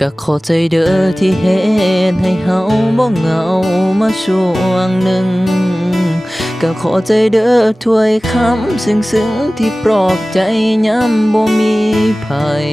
ก็ขอใจเด้อที่เห็นให้เฮาบ่เหงามาช่วงหนึ่งก็ขอใจเด้อถ้วยคำซึ้งซึ้งที่ปลอบใจย้ำบ่มีภัย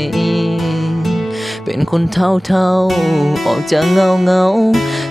เป็นคนเท่าเท่าออกจากเงาเงา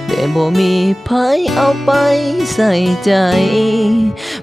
แต่บ่มีภัยเอาไปใส่ใจ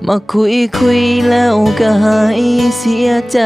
มาคุยคุยแล้วก็หายเสียใจ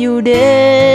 อยู่เด้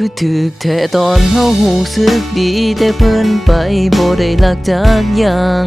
คือถึกแท้ตอนเฮาหูสึกดี แต่เพิ่นไปบ่ได้หลักจากอย่าง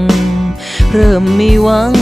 เริ่มมีหวัง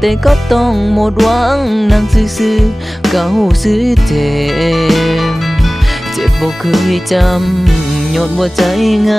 แต่ก็ต้องหมดหวังนั่งซื่อๆก็หูสึกเจ็บเจ็บบ่เคยจำยอดว่าใจไง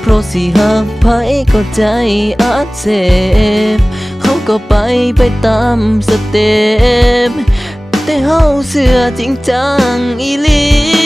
เพราะสิหักไผก็ใจอักเสบเขาก็ไปไปตามสเต็ปแต่เฮาเสือจริงจังอีลี